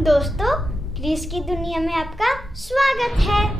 दोस्तों क्रिस की दुनिया में आपका स्वागत है।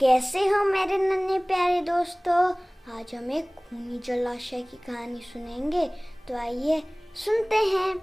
कैसे हो मेरे नन्हे प्यारे दोस्तों? आज हम एक खूनी जलाशय की कहानी सुनेंगे। तो आइए सुनते हैं।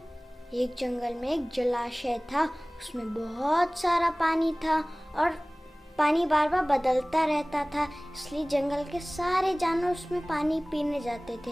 एक जंगल में एक जलाशय था, उसमें बहुत सारा पानी था और पानी बार बार बदलता रहता था, इसलिए जंगल के सारे जानवर उसमें पानी पीने जाते थे।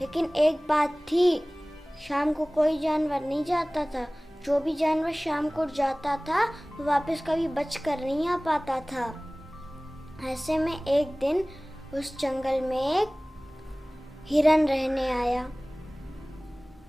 लेकिन एक बात थी, शाम को कोई जानवर नहीं जाता था। जो भी जानवर शाम को जाता था, वापस कभी बच कर नहीं आ पाता था। ऐसे में एक दिन उस जंगल में एक हिरन रहने आया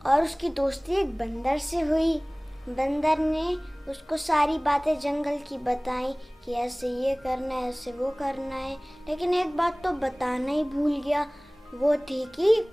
और उसकी दोस्ती एक बंदर से हुई। बंदर ने उसको सारी बातें जंगल की बताई कि ऐसे ये करना है, ऐसे वो करना है, लेकिन एक बात तो बताना ही भूल गया। वो थी कि उस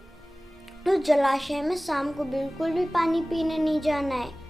तो जलाशय में शाम को बिल्कुल भी पानी पीने नहीं जाना है।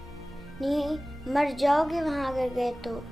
नहीं मर जाओगे वहाँ अगर गए तो।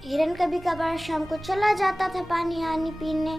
हिरन कभी कभार शाम को चला जाता था पानी आनी पीने।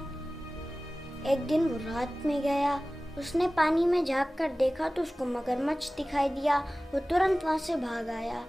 एक दिन वो रात में गया, उसने पानी में झाँक कर देखा तो उसको मगरमच्छ दिखाई दिया, वो तुरंत वहाँ से भाग आया।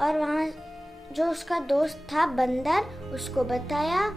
और वहाँ जो उसका दोस्त था बंदर, उसको बताया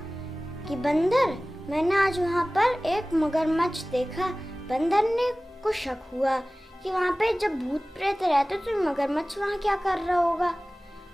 कि बंदर, मैंने आज वहाँ पर एक मगरमच्छ देखा, बंदर ने को शक हुआ। कि वहाँ पे जब भूत प्रेत रहते तो मगरमच्छ वहाँ क्या कर रहा होगा?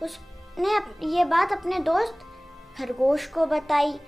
उसने ये बात अपने दोस्त खरगोश को बताई।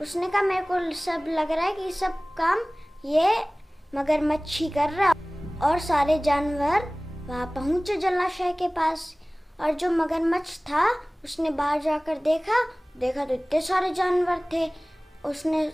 उसने कहा, मेरे को सब लग रहा है कि सब काम ये मगरमच्छ ही कर रहा और सारे जानवर वहाँ पहुँचे जलाशय के पास। और जो मगरमच्छ था, उसने बाहर जाकर देखा। देखा तो इतने सारे जानवर थे। उसने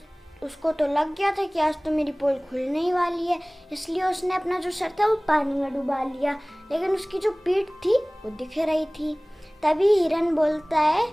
उसको तो लग गया था कि आज तो मेरी पोल खुलने ही वाली है, इसलिए उसने अपना जो सर था वो पानी में डुबा लिया। लेकिन उसकी जो पीठ थी, वो दिख रही थी। तभी हिरन बोलता है,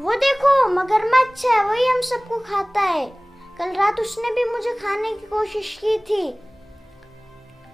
वो देखो, मगरमच्छ है, वही हम सबको खाता है। कल रात उसने भी मुझे खाने की कोशिश की थी।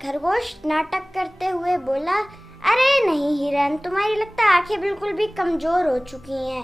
खरगोश नाटक करते हुए बोला, अरे नहीं हिरन, तुम्हारी लगता आँखें बिल्कुल भी कमज़ोर हो चुकी हैं।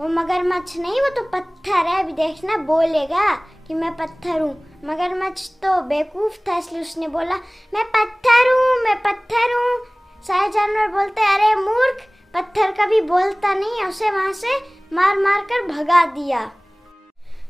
वो मगरमच्छ नहीं, वो तो पत्थर है। अभी देखना, बोलेगा कि मैं पत्थर हूँ। मगरमच्छ तो बेवकूफ़ था, इसलिए उसने बोला, मैं पत्थर हूँ, मैं पत्थर हूँ। सारे जानवर बोलते, अरे मूर्ख, पत्थर कभी बोलता नहीं है। उसे वहाँ से मार मार कर भगा दिया।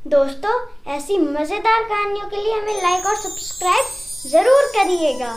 दोस्तों, ऐसी मज़ेदार कहानियों के लिए हमें लाइक और सब्सक्राइब ज़रूर करिएगा।